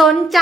สนใจ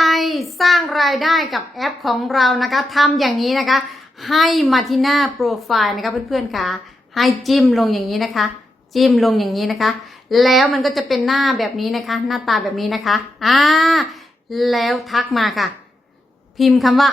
สร้างรายได้กับแอปของเรานะคะทำอย่างนี้นะคะ ให้มาที่หน้าโปรไฟล์นะคะเพื่อนๆค่ะ ให้จิ้มลงอย่างนี้นะคะ จิ้มลงอย่างนี้นะคะ แล้วมันก็จะเป็นหน้าแบบนี้นะคะ หน้าตาแบบนี้นะคะอ่าแล้วทักมาค่ะ พิมพ์คำว่า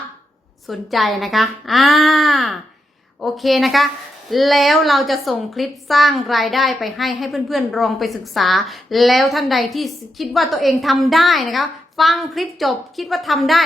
สนใจนะคะอ่าโอเคนะคะ แล้วเราจะส่งคลิปสร้างรายได้ไปให้ให้เพื่อนๆลองไปศึกษา แล้วท่านใดที่คิดว่าตัวเองทำได้นะคะ ฟังคลิปจบคิดว่าทำได้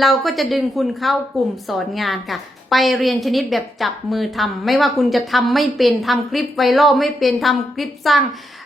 เราก็จะดึงคุณเข้ากลุ่มสอนงานค่ะ ไปเรียนชนิดแบบจับมือทำไม่ว่าคุณจะทำไม่เป็นทำคลิปไวรัลไม่เป็นทำคลิปสร้าง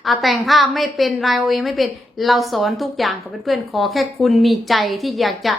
อ่าแต่งภาพไม่เป็นรายโอเองไม่เป็นเราสอนทุกอย่างกับเพื่อนๆขอแค่คุณมีใจที่อยากจะ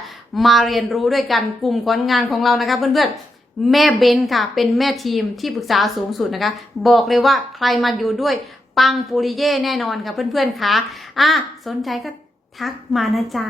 มาเรียนรู้ด้วยกันกลุ่มขอนงานของเรานะคะเพื่อนๆแม่เบนค่ะ เป็นแม่ทีมที่ปรึกษาสูงสุดนะคะ บอกเลยว่าใครมาอยู่ด้วยปังปุริเย่แน่นอนค่ะเพื่อนๆค่ะอะสนใจก็ ทักมานะจ๊ะ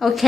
โอเค